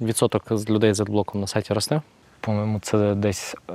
відсоток з людей з адблоком на сайті росте? По-моєму, це десь е,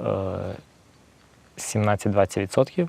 17-20%.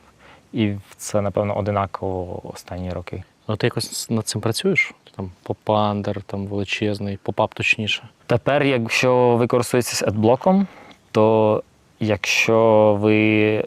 І це, напевно, одинаково останні роки. Ну, ти якось над цим працюєш? Там попандер, там величезний, попап точніше. Тепер, якщо ви користуєтесь адблоком, то якщо ви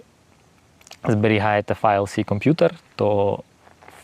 зберігаєте файл свій комп'ютер, то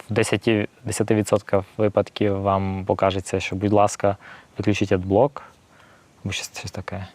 в 10%, 10% випадків вам покажеться, що, будь ласка, виключіть адблок або щось, щось таке.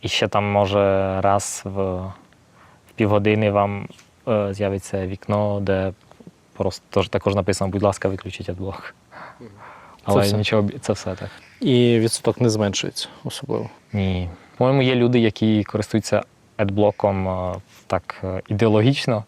І ще там може раз в, в півгодини вам е, з'явиться вікно, де просто тож- також написано, будь ласка, виключіть адблок. Але все? нічого, це все так. І відсоток не зменшується особливо. Ні. По-моєму, є люди, які користуються адблоком е, так е, ідеологічно,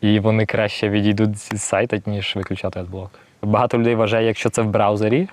і вони краще відійдуть з сайта, ніж виключати адблок. Багато людей вважає, якщо це в браузері,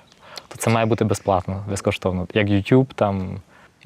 то це має бути безплатно, безкоштовно. Як YouTube, там.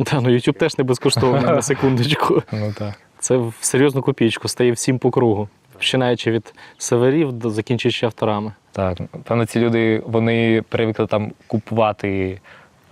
Та, ну YouTube теж не безкоштовно, на секундочку. Ну так. Це в серйозну копійку, стає всім по кругу. Починаючи від северів до закінчуючи авторами. Так, певно, ці люди вони привикли там купувати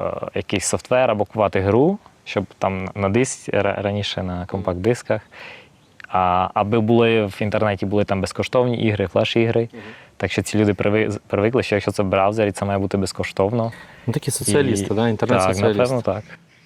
е, якийсь софтвер або купувати гру, щоб там на диск раніше на компакт-дисках. А аби були в інтернеті були там безкоштовні ігри, флеш-ігри. Так що ці люди привикли, що якщо це в браузері, це має бути безкоштовно. Ну такі соціалісти, І- да? Так, інтернет-соціалісти. напевно, так.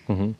Угу.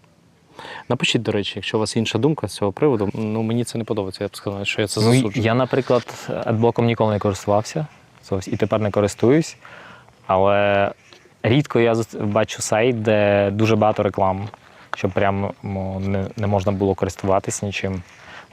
Напишіть, до речі, якщо у вас інша думка з цього приводу, ну мені це не подобається, я б сказав, що я це Ну, засуджую. я, наприклад, адблоком ніколи не користувався і тепер не користуюсь. Але рідко я бачу сайт, де дуже багато реклам, щоб прямо ну, не, не можна було користуватись нічим.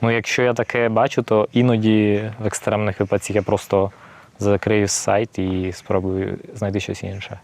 Ну, якщо я таке бачу, то іноді в екстремних випадках я просто закрию сайт і спробую знайти щось інше.